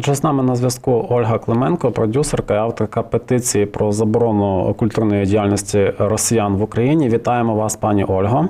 Отже, з нами на зв'язку Ольга Клименко, продюсерка і авторка петиції про заборону культурної діяльності росіян в Україні. Вітаємо вас, пані Ольго.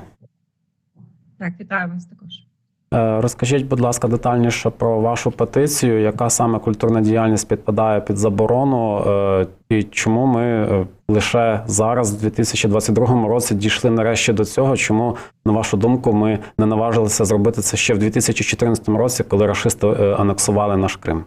Так, вітаю вас також. Е, Розкажіть, будь ласка, детальніше про вашу петицію, яка саме культурна діяльність підпадає під заборону, е, і чому ми е, лише зараз, в 2022 році, дійшли нарешті до цього? Чому, на вашу думку, ми не наважилися зробити це ще в 2014 році, коли рашисти анексували наш Крим?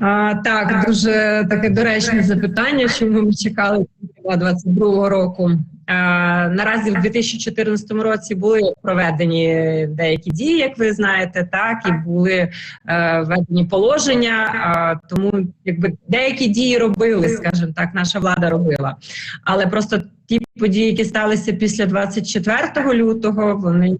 А, так, дуже таке доречне запитання, чому ми чекали 2022 року. А, наразі в 2014 році були проведені деякі дії, як ви знаєте, так і були е, введені положення. А, тому якби деякі дії робили, скажімо так, наша влада робила. Але просто ті події, які сталися після 24 лютого, вони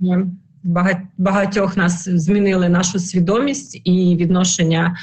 бага- багатьох нас змінили нашу свідомість і відношення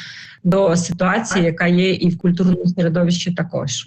до ситуації, яка є і в культурному середовищі також.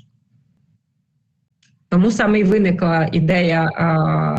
Тому саме й виникла ідея а,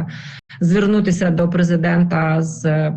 звернутися до президента з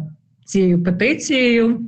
цією петицією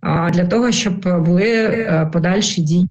а, для того, щоб були е, подальші дії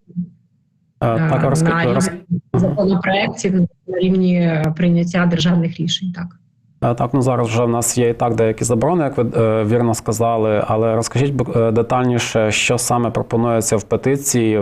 Е, Так, е, на роз... рівні законопроєктів на рівні прийняття державних рішень. Так. Е, Так, ну зараз вже в нас є і так деякі заборони, як ви е, вірно сказали. Але розкажіть е, детальніше, що саме пропонується в петиції,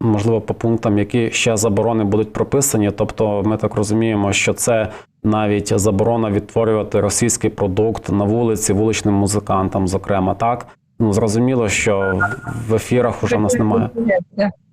можливо, по пунктам, які ще заборони будуть прописані. Тобто, ми так розуміємо, що це навіть заборона відтворювати російський продукт на вулиці, вуличним музикантам, зокрема, так. Ну зрозуміло, що в ефірах уже в нас немає.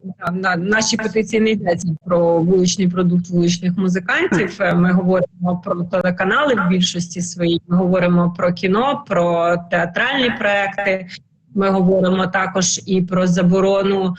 На, на нашій петиції не йдеться про вуличний продукт вуличних музикантів. Е, Ми говоримо про телеканали в більшості своїй. Ми говоримо про кіно, про театральні проекти. Ми говоримо також і про заборону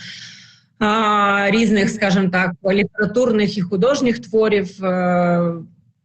різних, скажімо так, літературних і художніх творів е,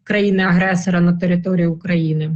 країни-агресора на території України.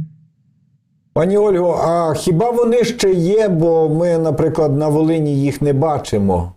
Пані Ольго, а хіба вони ще є? Бо ми, наприклад, на Волині їх не бачимо.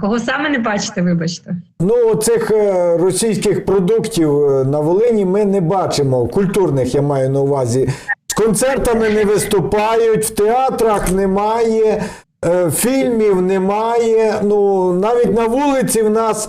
Кого саме не бачите, вибачте? Ну, цих е, російських продуктів е, на Волині ми не бачимо. Культурних я маю на увазі. З концертами не виступають, в театрах немає, е, фільмів немає. Ну, навіть на вулиці в нас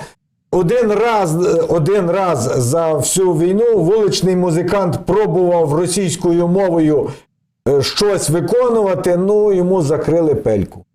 один раз, один раз за всю війну вуличний музикант пробував російською мовою щось виконувати, ну йому закрили пельку.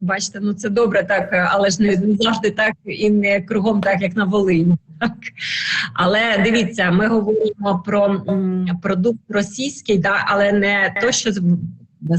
Бачите, ну це добре, так, але ж не, завжди так і не кругом так, як на Волині. Так. Але дивіться, ми говоримо про продукт російський, да, але не то, що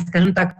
скажімо так,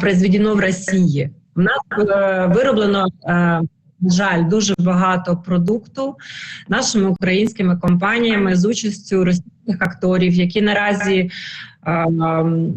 произведено в Росії. У нас е, вироблено. Е, на жаль, дуже багато продукту нашими українськими компаніями з участю російських акторів, які наразі, е, ем,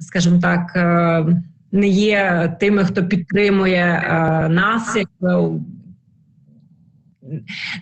скажімо так, е, не є тими, хто підтримує е, нас, як е,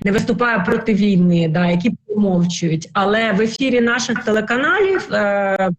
не виступає проти війни, да, які помовчують. Але в ефірі наших телеканалів е,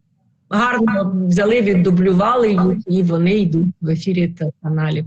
гарно взяли, віддублювали їх, і вони йдуть в ефірі телеканалів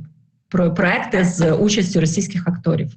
про проекти з участю російських акторів.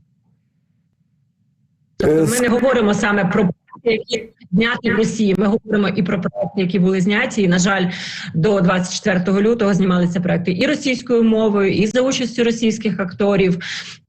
Тобто ми не говоримо саме про проекти, які зняті в Росії. Ми говоримо і про проекти, які були зняті. І, на жаль, до 24 лютого знімалися проекти і російською мовою, і за участю російських акторів.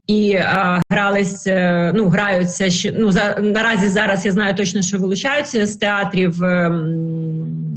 І а, грались, е, ну граються ще ну за наразі. Зараз я знаю точно, що вилучаються з театрів ем,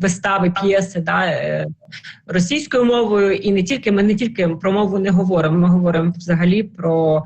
вистави, п'єси да, е, російською мовою, і не тільки ми не тільки про мову не говоримо. Ми говоримо взагалі про,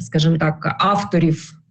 скажімо так, авторів.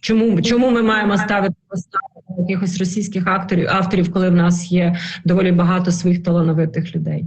Чому чому ми маємо ставити поставити якихось російських акторів авторів, коли в нас є доволі багато своїх талановитих людей?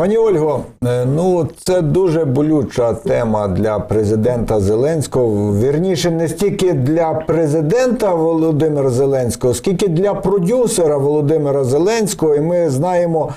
Пані Ольго, е, ну це дуже болюча тема для президента Зеленського. Вірніше, не стільки для президента Володимира Зеленського, скільки для продюсера Володимира Зеленського. І ми знаємо,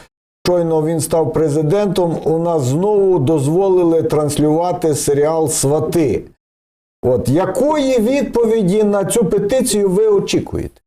щойно він став президентом. У нас знову дозволили транслювати серіал Свати. От якої відповіді на цю петицію ви очікуєте?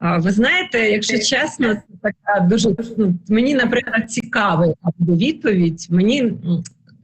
Ви знаєте, якщо чесно, це така дуже ну, мені, наприклад, цікава відповідь. Мені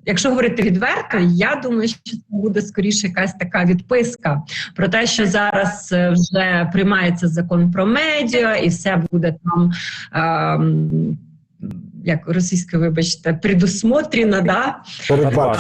Якщо говорити відверто, я думаю, що це буде скоріше якась така відписка про те, що зараз е, вже приймається закон про медіа, і все буде там. ем, як російською, вибачте, предусмотрено, да?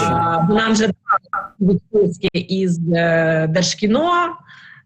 А, бо нам вже дали відписки із е, Держкіно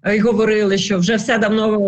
е, і говорили, що вже все давно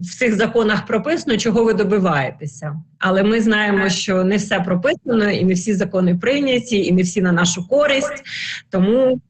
в цих законах прописано, чого ви добиваєтеся. Але ми знаємо, що не все прописано, і не всі закони прийняті, і не всі на нашу користь. Тому.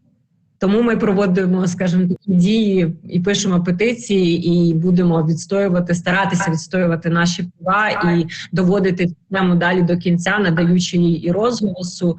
Тому ми проводимо, скажімо, такі дії і пишемо петиції, і будемо відстоювати, старатися відстоювати наші права і доводити тему далі до кінця, надаючи їй і розголосу,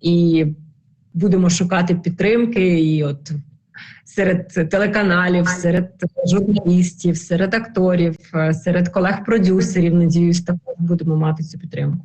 і будемо шукати підтримки. І от серед телеканалів, серед журналістів, серед акторів, е, серед колег-продюсерів, надіюсь, також будемо мати цю підтримку.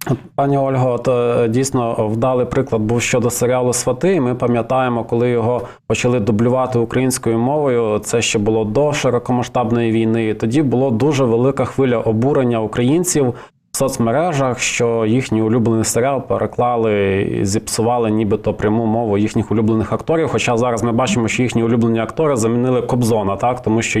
Пані Ольго, от е, дійсно вдалий приклад був щодо серіалу Свати. І ми пам'ятаємо, коли його почали дублювати українською мовою. Це ще було до широкомасштабної війни. Тоді було дуже велика хвиля обурення українців в соцмережах, що їхній улюблений серіал переклали і зіпсували нібито пряму мову їхніх улюблених акторів. Хоча зараз ми бачимо, що їхні улюблені актори замінили Кобзона, так тому що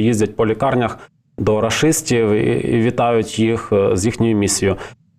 їздять по лікарнях до рашистів і, вітають їх е, з їхньою місією.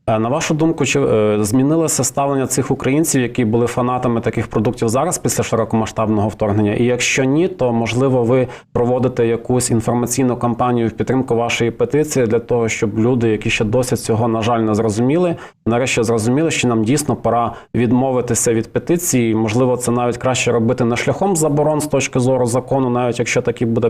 Е, На вашу думку, чи е, змінилося ставлення цих українців, які були фанатами таких продуктів зараз після широкомасштабного вторгнення? І якщо ні, то можливо ви проводите якусь інформаційну кампанію в підтримку вашої петиції для того, щоб люди, які ще досі цього на жаль не зрозуміли, нарешті зрозуміли, що нам дійсно пора відмовитися від петиції. Можливо, це навіть краще робити не шляхом заборон з точки зору закону, навіть якщо такі буде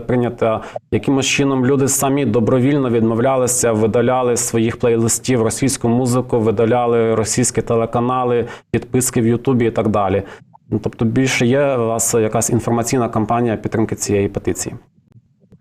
прийнято, якимось чином люди самі добровільно відмовлялися, видаляли своїх плейлистів російську музику, видаляли російські телеканали, підписки в Ютубі і так далі. Ну, Тобто, більше є у вас якась інформаційна кампанія підтримки цієї петиції.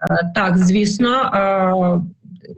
Е, Так, звісно, е,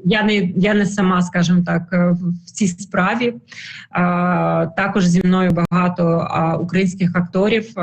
я не я не сама, скажімо так, е, в цій справі. Також зі мною багато українських акторів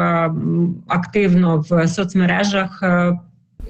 активно в соцмережах.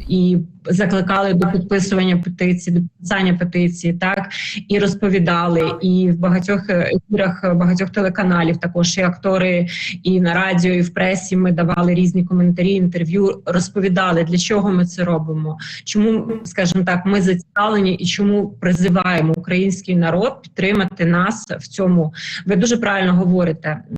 І закликали до підписування петиції, до підписання петиції, так і розповідали. І в багатьох ефірах багатьох телеканалів також і актори, і на радіо, і в пресі ми давали різні коментарі, інтерв'ю, розповідали, для чого ми це робимо, чому, скажімо так, ми зацікавлені і чому призиваємо український народ підтримати нас в цьому. Ви дуже правильно говорите.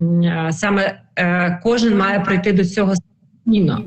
Е, Саме е, кожен має прийти до цього самостійно.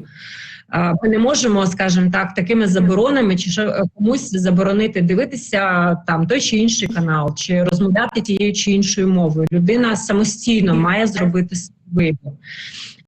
Е, Ми не можемо, скажімо так, такими заборонами чи е, комусь заборонити дивитися там той чи інший канал, чи розмовляти тією чи іншою мовою. Людина самостійно має зробити свій вибір.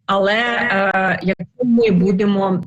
Але е, якщо ми будемо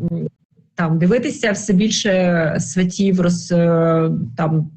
там дивитися все більше святів, роз е, там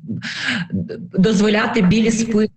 дозволяти білі списки,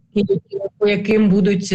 по яким будуть.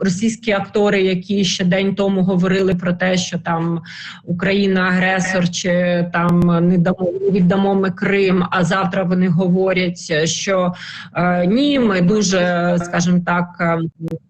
Е, Російські актори, які ще день тому говорили про те, що там Україна агресор, чи там не дамо віддамо ми Крим. А завтра вони говорять, що е, ні, ми дуже, скажімо так, е,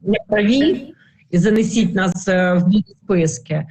неправі, і занесіть нас е, в списки.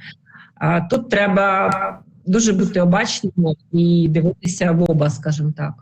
А тут треба дуже бути обачними і дивитися в оба, скажімо так.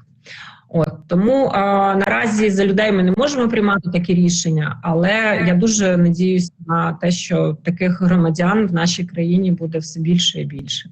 От тому а, наразі за людей ми не можемо приймати такі рішення, але я дуже надіюся на те, що таких громадян в нашій країні буде все більше і більше.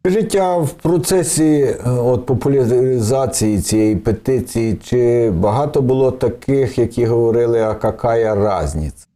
Скажіть, а в процесі е, от, популяризації цієї петиції, чи багато було таких, які говорили, а какая разниця?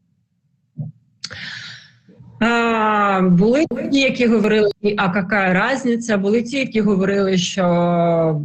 А, були ті, які говорили, а яка різниця, були ті, які говорили, що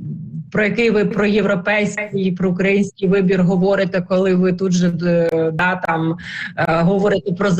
про який ви про європейський, про український вибір говорите, коли ви тут же е, да, там, е, говорите про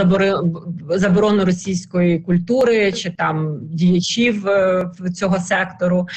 заборону, російської культури чи там діячів е, цього сектору.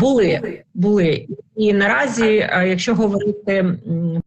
Були, були. І наразі, е, якщо говорити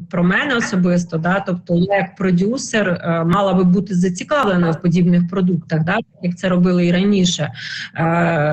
про мене особисто, да, тобто я як продюсер е, мала би бути зацікавлена в подібних продуктах, да, як це робили і раніше е,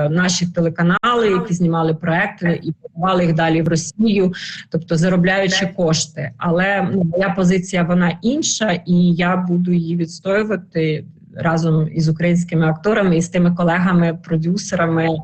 наші телеканали, які знімали проекти і подавали їх далі в Росію, тобто заробляючи кошти. Але ну, моя позиція вона інша, і я буду її відстоювати разом із українськими акторами і з тими колегами, продюсерами. е,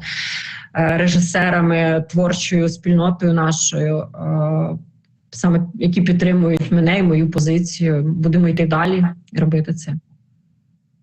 Режисерами, творчою спільнотою нашою, Е, саме які підтримують мене і мою позицію. Будемо йти далі і робити це.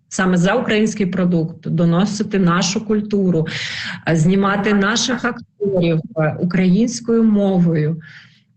Саме за український продукт, доносити нашу культуру, е, знімати наших акторів е, українською мовою.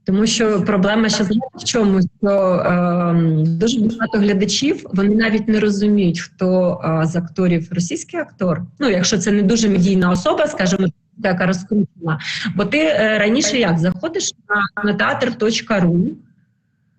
Тому що проблема ще знаєте в чому, що е, дуже багато глядачів вони навіть не розуміють, хто е, з акторів російський актор. Ну, якщо це не дуже медійна особа, скажімо, така розкручена. Бо ти е, раніше як заходиш на, на театр.ру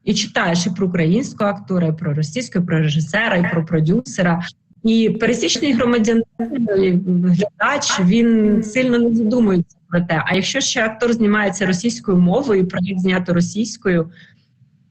і читаєш і про українського актора, і про російського, і про режисера, і про продюсера. І пересічний громадянин, глядач, він сильно не задумується про те. А якщо ще актор знімається російською мовою, проєкт знято російською,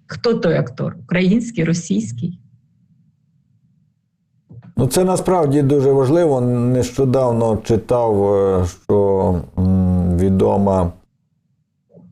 хто той актор? Український, російський? Ну, це насправді дуже важливо. Нещодавно читав, е, що відома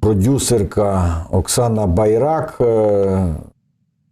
продюсерка Оксана Байрак, е,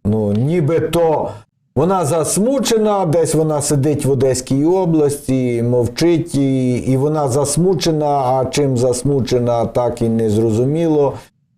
ну, нібито вона засмучена, десь вона сидить в Одеській області, мовчить, і, і вона засмучена. А чим засмучена, так і не зрозуміло.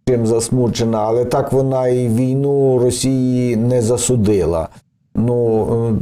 Чим засмучена, але так вона і війну Росії не засудила. Ну, е,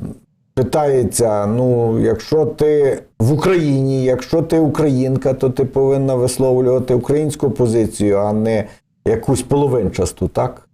питається: ну, якщо ти в Україні, якщо ти українка, то ти повинна висловлювати українську позицію, а не якусь половинчасту, так?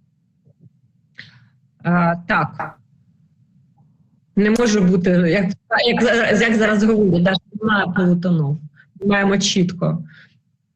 А, так. Не може бути, як, як, як зараз да, що немає полутонов. Ми маємо чітко,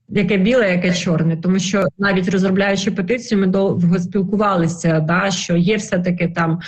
яке біле, яке чорне. Тому що навіть розробляючи петицію, ми довго спілкувалися, да, що є все-таки там,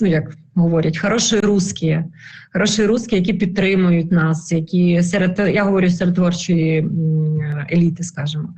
ну як говорять, хороші русські, хороші русські, які підтримують нас, які серед я говорю серед творчої еліти, скажімо.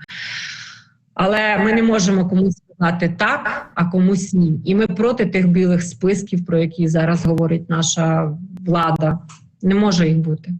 Але ми не можемо комусь сказати так, а комусь ні. І ми проти тих білих списків, про які зараз говорить наша влада. Не може їх бути.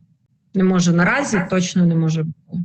Не може наразі, точно не може бути.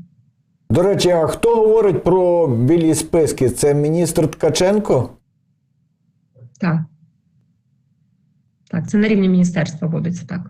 До речі, а хто говорить про білі списки? Це міністр Ткаченко? Так. Так, це на рівні міністерства вводиться так.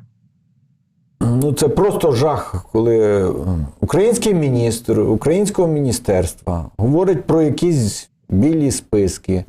Ну, це просто жах, коли е, український міністр українського міністерства говорить про якісь білі списки.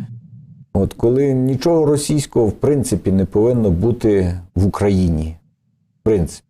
От коли нічого російського в принципі не повинно бути в Україні. В принципі.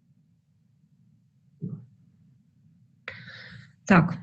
Так.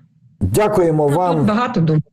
Дякуємо Тут вам. багато думок.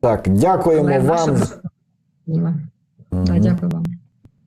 Так, дякуємо але вам наша- Да, дякую вам.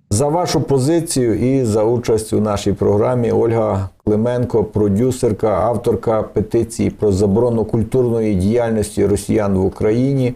за вашу позицію і за участь у нашій програмі. Ольга Клименко, продюсерка, авторка петиції про заборону культурної діяльності росіян в Україні,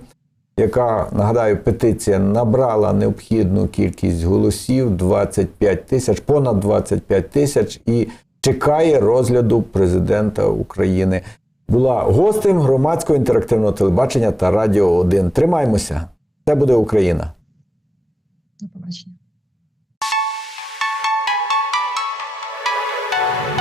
яка, нагадаю, петиція набрала необхідну кількість голосів 25 тисяч, понад 25 тисяч, і чекає розгляду президента України. Була гостем громадського інтерактивного телебачення та радіо 1. Тримаймося! Це буде Україна!